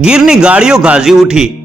ગીરની ગાડીઓ ગાજી ઉઠી.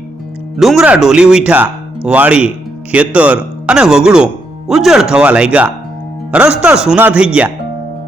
ડુંગરા ડોલી ઉઠ્યા. વાડી, ખેતર અને વગડો ઉજ્જડ થવા લાગ્યા. રસ્તા સૂના થઈ ગયા.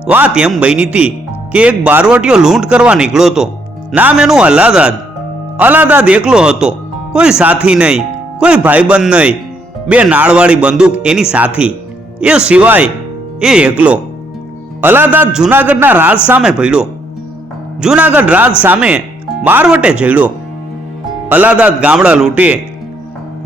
વાત એમ બની હતી કે એક બારવટીયો લૂંટ કરવા નીકળ્યો હતો. નામ એનું અલ્લાદાદ અલ્લાદાદ એકલો હતો. કોઈ સાથી નહીં, કોઈ ભાઈબંધ નહીં. બે નાળવાળી બંદૂક એની સાથી. એ સિવાય એ એકલો. અલાદાદ જુનાગઢના રાજ સામે પડ્યો. જુનાગઢ રાજ સામે બારવટે જઈડો અલાદાદ ગામડા લૂંટે.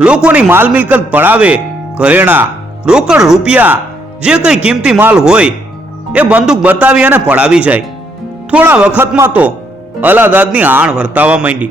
લોકોની માલ મિલકત પડાવે ઘરેણા, રોકડ રૂપિયા, જે કંઈ કિંમતી માલ હોય, એ બંદૂક બતાવી અને પડાવી જાય. થોડા વખતમાં તો અલાદાદની આણ વર્તાવા માંડી.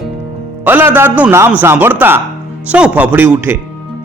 અલાદાદનું નામ સાંભળતા સૌ ફફડી ઉઠે.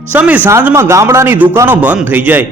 સમી સાંજમાં ગામડાની દુકાનો બંધ થઈ જાય.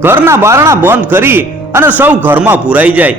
ઘરના બારણા બંધ કરી અને સૌ ઘરમાં પુરાઈ જાય.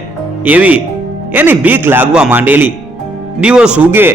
એવી એની બીક લાગવા માંડેલી. દિવસ ઉગે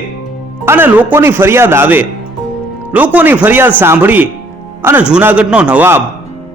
અને લોકોની ફરિયાદ આવે. લોકોની ફરિયાદ સાંભળી અને જૂનાગઢનો નવાબ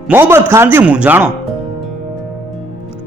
મોહમ્મદ ખાનજી મૂંઝાણો.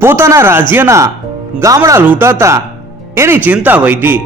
પોતાના રાજ્યના ગામડા લૂંટાતા એની ચિંતા વધી.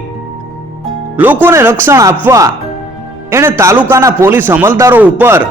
લોકોને રક્ષણ આપવા એણે તાલુકાના પોલીસ અમલદારો ઉપર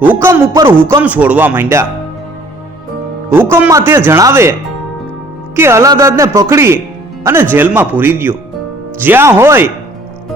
હુકમ ઉપર હુકમ છોડવા માંડ્યા. હુકમમાં તે જણાવે કે અલાદાદને પકડી અને જેલમાં પૂરી દ્યો. જ્યાં હોય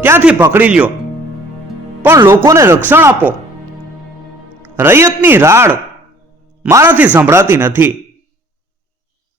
ત્યાંથી પકડી લ્યો. પણ લોકોને રક્ષણ આપો. રૈયતની રાડ મારાથી સંભળાતી નથી.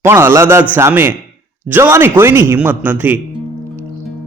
પણ અલાદાદ સામે જવાની કોઈની હિંમત નથી.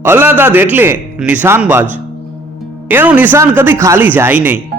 અલાદાદ એટલે નિશાનબાજ. એનું નિશાન કદી ખાલી જાય નહીં.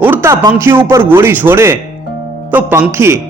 ઉડતા પંખી ઉપર ગોળી છોડે તો પંખી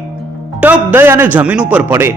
ટપ દઈ અને જમીન ઉપર પડે.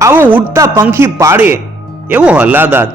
આવો ઉડતા પંખી પાડે એવો અલાદાદ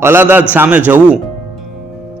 અલાદાદ સામે જવું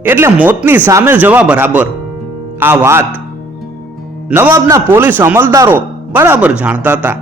એટલે મોતની સામે જવા બરાબર. આ વાત નવાબના પોલીસ અમલદારો બરાબર જાણતા હતા.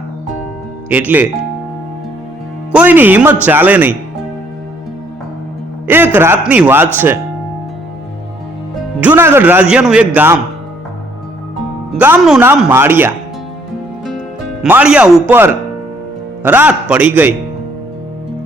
એટલે કોઈની હિંમત ચાલે નહીં. એક રાતની વાત છે. જુનાગઢ રાજ્યનું એક ગામ. ગામનું નામ માળિયા. માળિયા ઉપર રાત પડી ગઈ.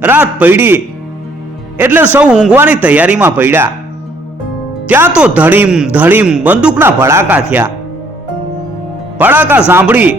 રાત પડી. એટલે સૌ ઊંઘવાની તૈયારીમાં પડ્યા. ત્યાં તો ધડીમ ધડીમ બંદૂકના ભડાકા થયા. ભડાકા સાંભળી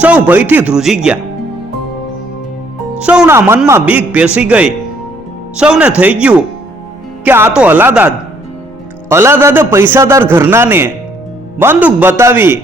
સૌ ભયથી ધ્રુજી ગયા. સૌના મનમાં બીક પેસી ગઈ. સૌને થઈ ગયું કે આ તો અલાદાદ. અલાદાદે પૈસાદાર ઘરનાને બંદૂક બતાવી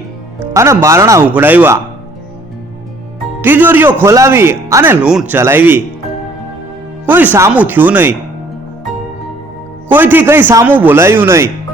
અને બારણા ઉઘડાવ્યા. તિજોરીઓ ખોલાવી અને લૂંટ ચલાવી. કોઈ સામું થયું નહીં. કોઈથી કંઈ સામું બોલાયું નહીં.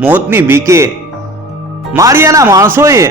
મોતની બીકે માળિયાના માણસોએ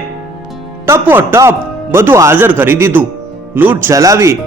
ટપો ટપ બધું હાજર કરી દીધું. લૂંટ ચલાવી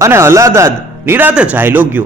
અને અલાદાદ નિરાતે ચાલ્યો ગયો.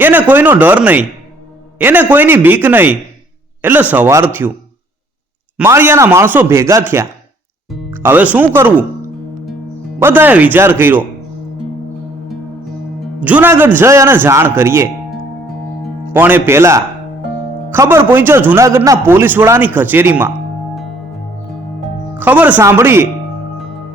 એને કોઈનો ડર નહીં. એને કોઈની બીક નહીં. એટલે સવાર થયું. માળિયાના માણસો ભેગા થયા. હવે શું કરવું? બધાએ વિચાર કર્યો. જુનાગઢ જઈ અને જાણ કરીએ. પણ એ પહેલા ખબર પહોંચ્યો જુનાગઢના પોલીસ વડાની કચેરીમાં. ખબર સાંભળી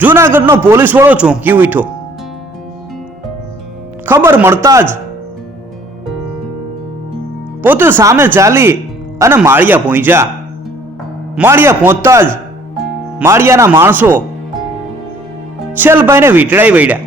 જૂનાગઢનો પોલીસ વડો ચોંકી ઉઠ્યો. ખબર મળતા જ પોતે સામે ચાલી અને માળિયા પહોંચ્યા. માળિયા પહોંચતા જ માળિયાના માણસો છેલભાઈને વીંટળાઈ વળ્યા.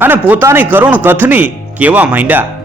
અને પોતાની કરુણ કથની કેવા માંડ્યા?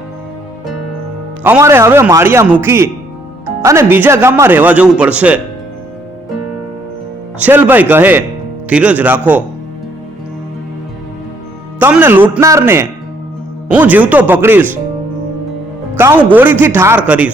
અમારે હવે માળિયા મૂકી અને બીજા ગામમાં રહેવા જવું પડશે. છેલભાઈ કહે, ધીરજ રાખો. તમને લૂંટનારને હું જીવતો પકડીશ. કા હું ગોળીથી ઠાર કરીશ.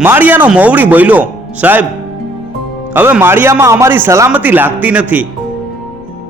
માળિયાનો મોવડી બોલ્યો, સાહેબ, હવે માળિયામાં અમારી સલામતી લાગતી નથી.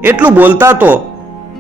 એટલું બોલતા તો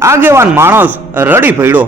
આગેવાન માણસ રડી પડ્યો.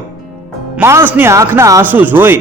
માણસની આંખના આંસુ જોઈ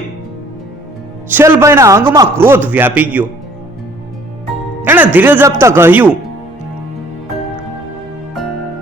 શેલભાઈના અંગમાં ક્રોધ વ્યાપી ગયો. એણે ધીરજ આપતા કહ્યું,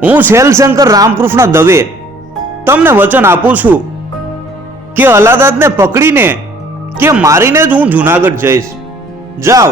હું શેલશંકર રામકૃષ્ણ દવે. તમને વચન આપું છું કે અલાદાદને પકડીને કે મારીને જ હું જુનાગઢ જઈશ. જાઓ,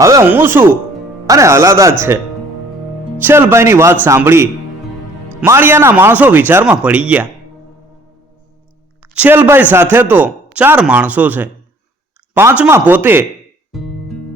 હવે હું છું અને અલાદાદ છે. છેલભાઈની વાત સાંભળી માળિયાના માણસો વિચારમાં પડી ગયા. છેલભાઈ સાથે તો ચાર માણસો છે. પાંચમાં પોતે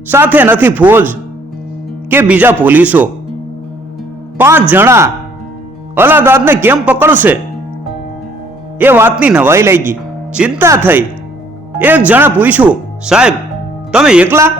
સાથે નથી ફોજ કે બીજા પોલીસો. પાંચ જણા અલાદાદને કેમ પકડશે? એ વાતની નવાઈ લાગી ચિંતા થઈ. એક જણે પૂછ્યું, સાહેબ, તમે એકલા?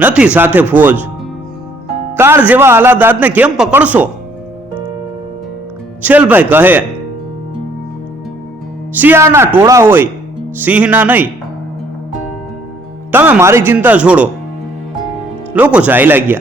નથી સાથે ફોજ. કાર જેવા અલાદાદને કેમ પકડશો? છેલભાઈ કહે, શિયાળના ટોળા હોય, સિંહના નહીં. તમે મારી ચિંતા છોડો. લોકો જાય લાગ્યા.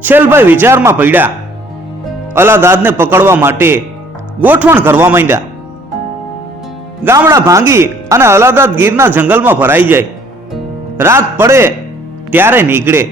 છેલભાઈ વિચારમાં પડ્યા અલાદાદને પકડવા માટે ગોઠવણ કરવા માંડ્યા. ગામડા ભાંગી અને અલાદાદ ગીરના જંગલમાં ભરાઈ જાય. રાત પડે ત્યારે નીકળે.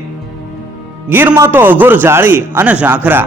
ગીરમાં તો અઘોર જાળી અને ઝાંખરા.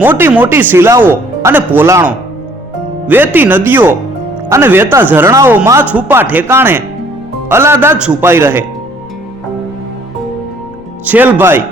મોટી મોટી શિલાઓ અને પોલાણો. વેતી નદીઓ અને વેતા ઝરણાઓમાં છુપા ઠેકાણે અલાદાદ છુપાઈ રહે. છેલભાઈ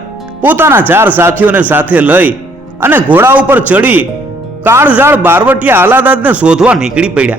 પોતાના ચાર સાથીઓને સાથે લઈ અને ઘોડા ઉપર ચડી કાળઝાળ બારવટિયા અલાદાદને શોધવા નીકળી પડ્યા.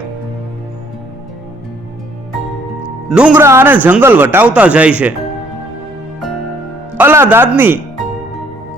ડુંગરા અને જંગલ વટાવતા જાય છે. અલાદાદની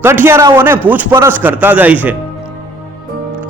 કઠિયારાઓને પૂછપરછ કરતા જાય છે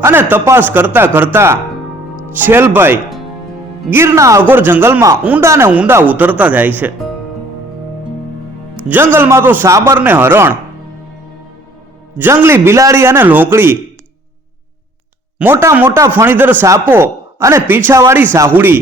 અને તપાસ કરતા કરતા છેલભાઈ ગીરના અઘોર જંગલમાં ઊંડા ને ઊંડા ઉતરતા જાય છે. જંગલમાં તો સાબર ને હરણ, જંગલી બિલાડી અને લોકડી મોટા મોટા ફણીધર સાપો અને પીંછાવાળી સાહુડી,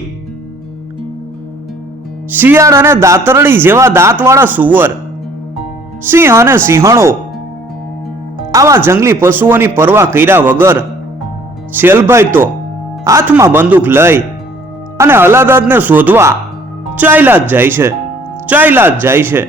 શિયાળ અને દાતરડી જેવા દાંતવાળા સુવર, સિંહ અને સિંહણો આવા જંગલી પશુઓની પરવા કર્યા વગર શેલભાઈ તો હાથમાં બંદૂક લઈ અને અલાદાદને શોધવા ચાયલા જ જાય છે ચાયલા જ જાય છે.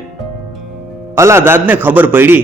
અલાદાદને ખબર પડી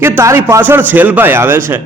કે તારી પાછળ છેલભાઈ આવે છે.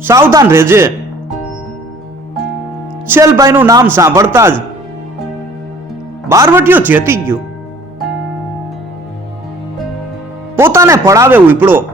સાવધાન રહેજે. છેલભાઈનું નામ સાંભળતા જ બારવટીયો ચેતી ગયો. પોતાને પડાવે ઉપડો.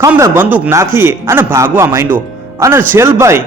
ખંભે બંદૂક નાખી અને ભાગવા માંડ્યો. અને છેલભાઈ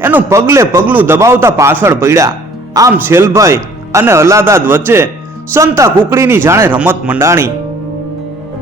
એનું પગલે પગલું દબાવતા પાછળ પડ્યા. આમ છેલભાઈ અને અલાદાદ વચ્ચે સંતા કુકડીની જાણે રમત મંડાણી.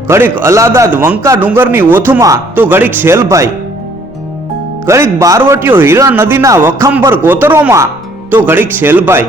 ઘડીક અલાદાદ વંકા ડુંગરની ઓથમાં તો ઘડીક છેલભાઈ. ઘડીક બારવટીઓ હિરણ નદીના વખંબર કોતરોમાં તો ઘડીક છેલભાઈ.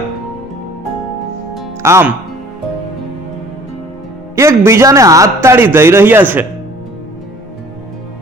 આમ એકબીજાને હાથ તાળી દઈ રહ્યા છે.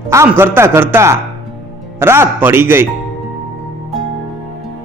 આમ કરતા કરતા રાત પડી ગઈ.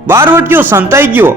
બારવટીઓ સંતાઈ ગયો.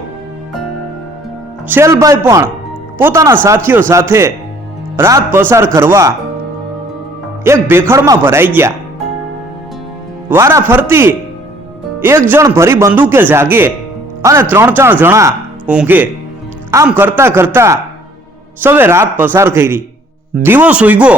શેલભાઈ પણ પોતાના સાથીઓ સાથે રાત પસાર કરવા એક ભેખડમાં ભરાઈ ગયા. વારા ફરતી એક જણ ભરી બંદૂકે જાગે અને ત્રણ ચાર જણા ઊંઘે. આમ કરતા કરતા સવે રાત પસાર કરી. દિવસ ઉગ્યો.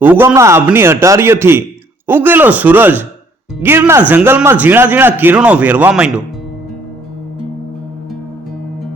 ઉગમના આભની અટારીઓથી ઉગેલો સૂરજ ગીરના જંગલમાં ઝીણા ઝીણા કિરણો વેરવા માંડ્યો.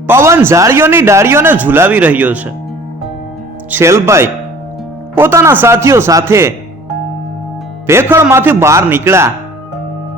પવન ઝાડીઓની ડાળીઓને ઝુલાવી રહ્યો છે. છેલભાઈ પોતાના સાથીઓ સાથે ભેખડમાંથી બહાર નીકળ્યા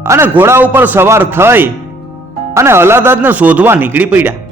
અને ઘોડા ઉપર સવાર થઈ અને અલાદાદને શોધવા નીકળી પડ્યા.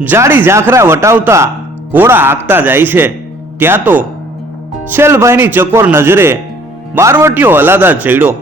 જાડી ઝાંખરા વટાવતા ઘોડા હાંકતા જાય છે. ત્યાં તો શેલભાઈની ચકોર નજરે બારવટીયો હલાદા ચડ્યો.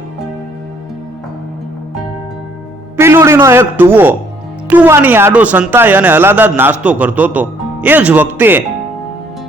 પીલુડીનો એક ટુવો ટુવાની આડો સંતાય અને અલાદાદ નાસ્તો કરતો હતો. એ જ વખતે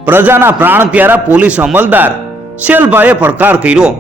પ્રજાના પ્રાણ પ્યારા પોલીસ અમલદાર શેલભાઈએ પડકાર કર્યો.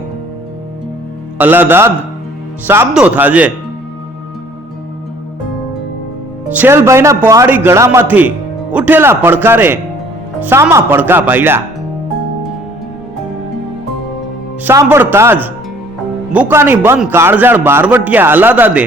અલાદાદ સાબદો થાજે. શેલભાઈના પહાડી ગળામાંથી ઉઠેલા પડકારે સામા પડકા પાડ્યા. સાંભળતા જ બુકાની બંધ કાળજાળ બારવટિયા અલાદાદે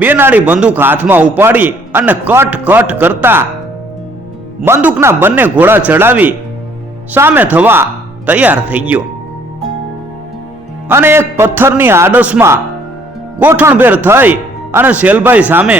બે નાડી બંદૂક હાથમાં ઉપાડી અને કટ કટ કરતા બંદૂકના બંને ઘોડા ચડાવી સામે થવા તૈયાર થઈ ગયો. અને એક પથ્થરની આડસમાં ગોઠણભેર થઈ અને શેલભાઈ સામે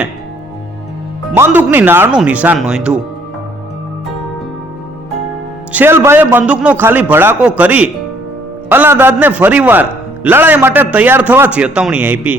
બંદૂકની નાળનું નિશાન નોંધ્યું. શેલભાઈએ બંદૂકનો ખાલી ભડાકો કરી અલાદાદને ફરીવાર લડાઈ માટે તૈયાર થવા ચેતવણી આપી.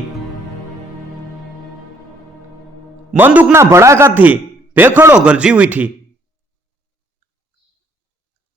બંદૂકના ભડાકાથી ભેખડો ગરજી ઉઠી.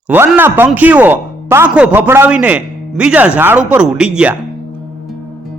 વનના પંખીઓ પાંખો ફફડાવીને બીજા ઝાડ ઉપર ઉડી ગયા.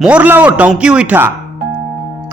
મોરલાઓ ટંકી ઉઠ્યા.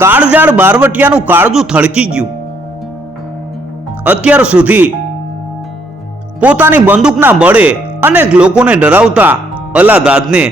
કાળજાળ બારવટિયાનું કાળજું થડકી ગયું. અત્યાર સુધી પોતાની બંદૂકના બળે અનેક લોકોને ડરાવતા અલાદાદને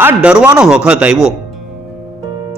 આ ડરવાનો વખત આવ્યો.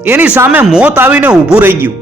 એની સામે મોત આવીને ઊભું રહી ગયું.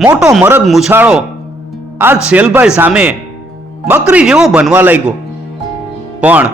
મોટો મરદ મુછાળો આ શેલભાઈ સામે બકરી જેવો બનવા લાગ્યો. પણ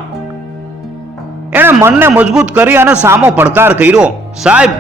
એણે મનને મજબૂત કરી અને સામો પડકાર કર્યો. સાહેબ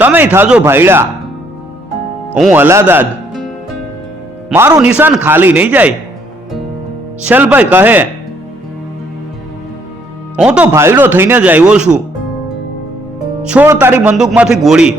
તમે થાજો ભાઈડા. હું અલાદાદ. મારું નિશાન ખાલી નહીં જાય. શેલભાઈ કહે, હું તો ભાઈડો થઈને જ આવ્યો છું. છોડ તારી બંદૂકમાંથી ગોળી.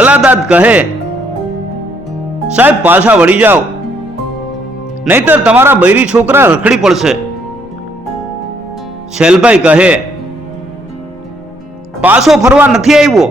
અલાદાદ કહે, સાહેબ, પાછા વળી જાઓ. નહીતર તમારા બૈરી છોકરા રખડી પડશે. શેલભાઈ કહે, પાછો ફરવા નથી આવ્યો?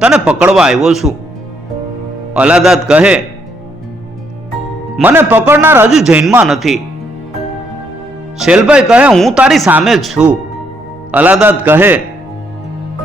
તને પકડવા આવ્યો છું. અલાદાદ કહે, મને પકડનાર હજુ જૈનમાં નથી. શેલભાઈ કહે, હું તારી સામે જ છું. અલાદાદ કહે,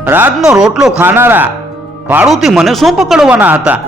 રાતનો રોટલો ખાનારા ભાડુથી મને શું પકડવાના હતા?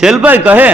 શેલભાઈ કહે,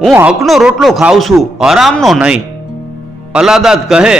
હું હકનો રોટલો ખાઉં છું, હરામનો નહીં. અલાદાદ કહે,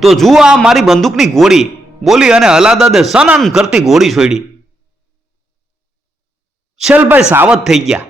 તો જુઓ આ મારી બંદૂકની ગોળી. બોલી અને અલાદાદે સનન કરતી ગોળી છોડી. શેલભાઈ સાવધ થઈ ગયા.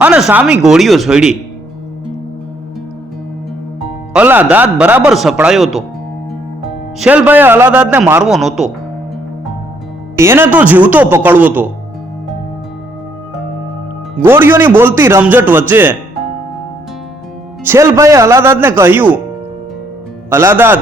અને સામી ગોળીઓ છોડી. અલાદાદ બરાબર સપડાયો હતો. શેલભાઈએ અલાદાદને મારવો નહોતો. એને તો જીવતો પકડવો તો ગોળીઓની બોલતી રમઝટ વચ્ચે શેલભાઈએ અલાદાદને કહ્યું, અલાદાદ,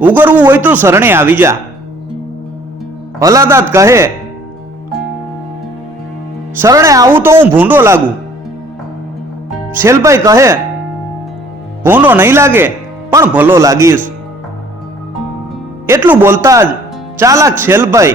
ઉગરવું હોય તો શરણે આવી જા. અલાદાદ કહે, શરણે આવું તો હું ભૂંડો લાગુ. શેલભાઈ કહે, ભૂંડો નહીં લાગે, પણ ભલો લાગીશ. એટલું બોલતા જ ચાલાક શેલભાઈ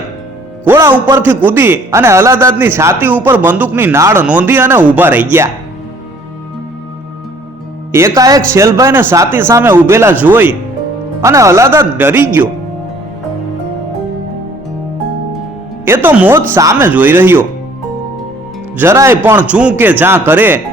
ઘોડા ઉપરથી કૂદી અને અલાદાદની છાતી ઉપર બંદૂકની નાળ નોંધી અને ઊભા રહી ગયા. એકાએક શેલભાઈને છાતી સામે ઊભેલા જોઈ અને અલાદાદ ડરી ગયો. એ તો મોત સામે જોઈ રહ્યો. જરાય પણ ચૂં કે જા કરે,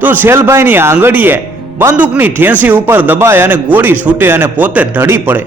તો શેલભાઈની આંગળીએ બંદૂકની ઠેંસી ઉપર દબાય અને ગોળી છૂટે અને પોતે ઢળી પડે.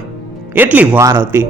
એટલી વાર હતી.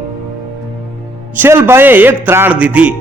શેલભાઈએ એક ત્રાણ દીધી.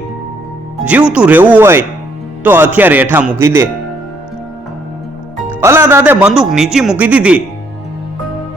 જીવતું રહેવું હોય તો હથિયાર હેઠા મૂકી દે. અલાદાદે બંદૂક નીચી મૂકી દીધી.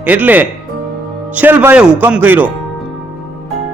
એટલે શેલભાઈએ હુકમ કર્યો.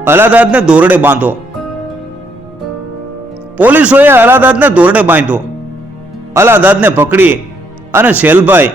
અલાદાદને દોરડે બાંધો. પોલીસોએ અલાદાદને દોરડે બાંધ્યો. અલાદાદને પકડી અને શેલભાઈ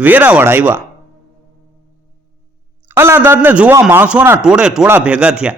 વેરાવળ આવ્યા. અલાદાદને જોવા માણસોના ટોળે ટોળા ભેગા થયા.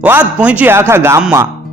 વાત પહોંચી આખા ગામમાં.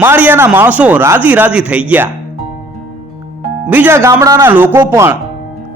માળિયાના માણસો રાજી રાજી થઈ ગયા. બીજા ગામડાના લોકો પણ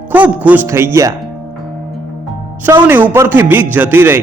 ખૂબ ખુશ થઈ ગયા. સૌની ઉપરથી બીક જતી રહી.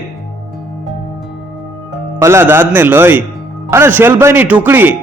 અલાદાદને લઈ અને શેલભાઈની ટુકડી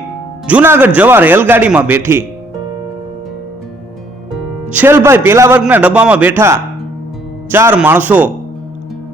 જુનાગઢ જવા રેલગાડીમાં બેઠી. શેલભાઈ પેલા વર્ગના ડબ્બામાં બેઠા. ચાર માણસો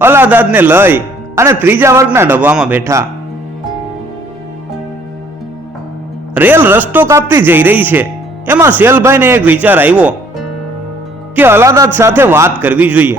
અલાદાદને લઈ અને ત્રીજા વર્ગના ડબ્બામાં બેઠા. રેલ રસ્તો કાપતી જઈ રહી છે. એમાં શેલભાઈને એક વિચાર આવ્યો કે અલાદાદ સાથે વાત કરવી જોઈએ.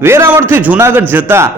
વેરાવળથી જુનાગઢ જતા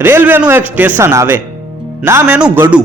રેલવેનું એક સ્ટેશન આવે. નામ એનું ગડુ.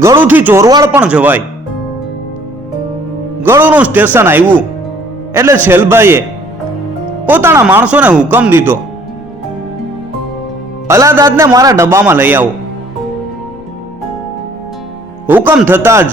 ગળુથી ચોરવાડ પણ જવાય. ગળુનું સ્ટેશન આવ્યું. એટલે છેલભાઈએ પોતાના માણસોને હુકમ દીધો. અલાદાદને મારા ડબ્બામાં લઈ આવો. હુકમ થતા જ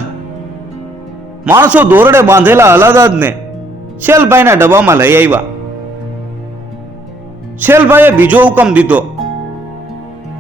માણસો દોરડે બાંધેલા અલાદાદને છેલભાઈના ડબ્બામાં લઈ આવ્યા. છેલભાઈએ બીજો હુકમ દીધો.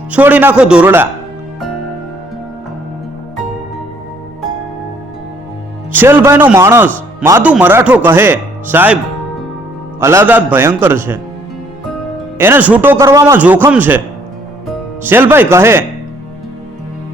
છોડી નાખો દોરડા. છેલભાઈનો માણસ માધુ મરાઠો કહે, સાહેબ, અલાદાદ ભયંકર છે. એને છૂટો કરવામાં જોખમ છે. શેલભાઈ કહે,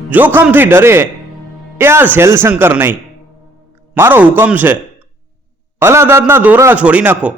જોખમથી ડરે એ આ શેલશંકર નહીં. મારો હુકમ છે. અલાદાદના દોરડા છોડી નાખો.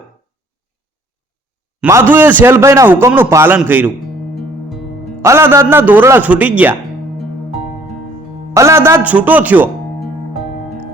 માધુએ શેલભાઈના હુકમનું પાલન કર્યું. અલાદાદના દોરડા છૂટી ગયા. અલાદાદ છૂટો થયો.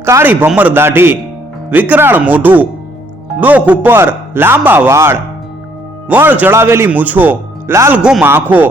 કાળી ભમર દાઢી, વિકરાળ મોઢું, ડોક ઉપર લાંબા વાળ, વળ ચડાવેલી મૂછો, લાલ ગુમ આંખો,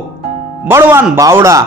બળવાન બાવડા,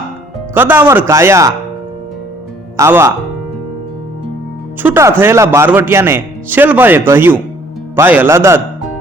કદાવર કાયા. આવા છૂટા થયેલા બારવટિયાને શેલભાઈએ કહ્યું, ભાઈ અલાદાદ,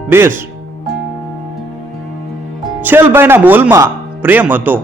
બેસ. શેલભાઈના બોલમાં પ્રેમ હતો.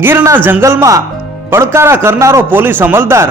ગીરના જંગલમાં પડકારા કરનારો પોલીસ અમલદાર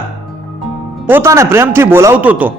પોતાને પ્રેમથી બોલાવતો હતો.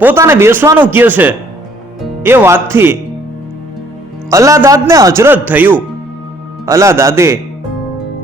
પોતાને બેસવાનું કહે છે. એ વાતથી અલાદાદને અચરજ થયું. અલાદાદે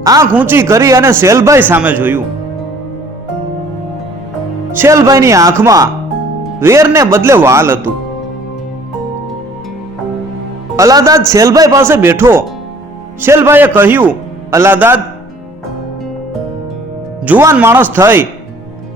આંખ ઊંચી કરી અને શેલભાઈ સામે જોયું. શેલભાઈની આંખમાં વેરને બદલે વાલ હતું. અલાદાદ શેલભાઈ પાસે બેઠો. શેલભાઈએ કહ્યું, અલાદાદ, જુવાન માણસ થઈ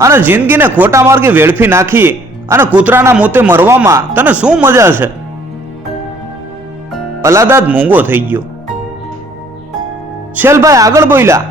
અને જિંદગીને ખોટા માર્ગે વેડફી નાખી અને કૂતરાના મોતે મરવામાં તને શું મજા છે? અલાદાદ મોંઘો થઈ ગયો. શેલભાઈ આગળ બોલ્યા,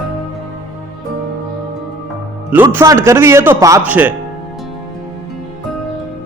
લૂંટફાટ કરવી એ તો પાપ છે.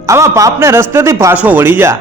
આવા પાપને રસ્તેથી પાછો વળી જા.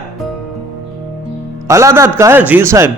અલાદાદ કહે જી સાહેબ.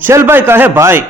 શેલભાઈ કહે ભાઈ.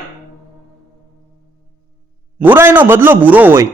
બુરાઈનો બદલો બુરો હોય.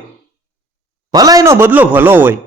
ભલાઈનો બદલો ભલો હોય.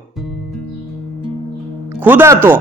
ખુદા તો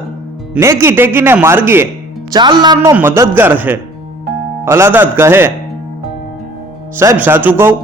નેકી ટેકીને માર્ગીએ ચાલનારનો મદદગાર છે. અલાદાદ કહે, સાહેબ, સાચું કહું?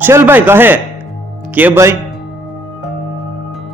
શેલભાઈ કહે, કે ભાઈ,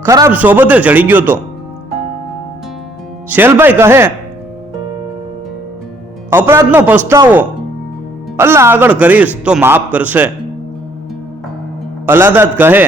ખરાબ સોબતે ચડી ગયો તો. શેલભાઈ કહે, અપરાધનો પસ્તાવો અલ્લાહ આગળ કરીશ તો માફ કરશે. અલાદાદ કહે,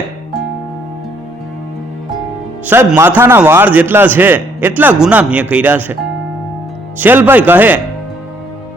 સાહેબ, માથાના વાળ જેટલા છે, એટલા ગુના મેં કર્યા છે. શેલભાઈ કહે,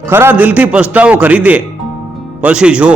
ખરા દિલથી પસ્તાવો કરી દે, પછી જો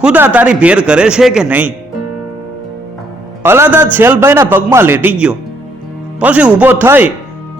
ખુદા તારી ભેર કરે છે કે નહીં? અલાદાદ શેલભાઈના પગમાં લેટી ગયો. પછી ઊભો થઈ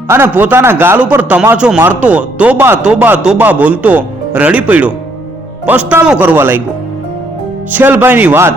અને પોતાના ગાલ ઉપર તમાચો મારતો, તોબા તોબા તોબા બોલતો રડી પડ્યો. પસ્તાવો કરવા લાગ્યો. શેલભાઈની વાત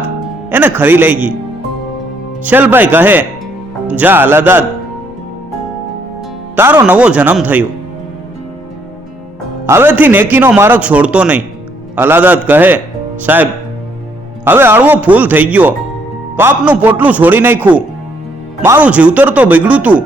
એને ખરી લઈ ગઈ શેલભાઈ કહે, જા અલાદાદ. તારો નવો જન્મ થયો. હવેથી નેકીનો માર્ગ છોડતો નહીં. અલાદાદ કહે, સાહેબ, હવે આળવો ફૂલ થઈ ગયો. પાપનું પોટલું છોડી નાખ્યું. મારું જીવતર તો બગડ્યું તું.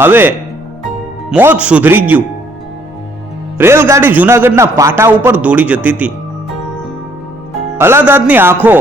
હવે મોત સુધરી ગયું. રેલગાડી જુનાગઢના પાટા ઉપર દોડી જતી હતી. અલાદાદની આંખો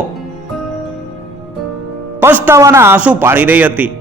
પસ્તાવાના આંસુ પાડી રહી હતી.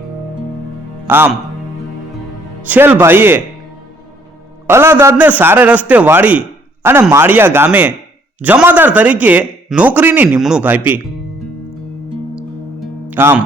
આમ શેલભાઈએ અલાદાદને સારે રસ્તે વાળી અને માળિયા ગામે જમાદાર તરીકે નોકરીની નિમણૂક આપી. આમ,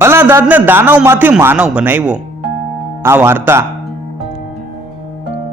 અલાદાદને દાનવમાંથી માનવ બનાવ્યો. આ વાર્તા.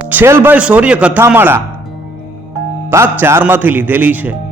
છેલભાઈ શૌર્ય કથામાળા ભાગ ચારમાંથી લીધેલી છે.